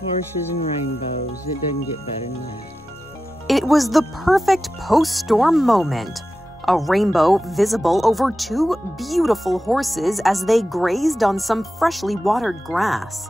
Horses and rainbows. It doesn't get better than that. It was the perfect post storm moment. A rainbow visible over two beautiful horses as they grazed on some freshly watered grass.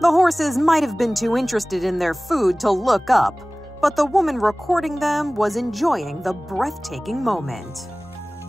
The horses might have been too interested in their food to look up, but the woman recording them was enjoying the breathtaking moment.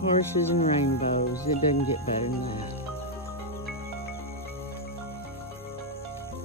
Horses and rainbows. It doesn't get better than that.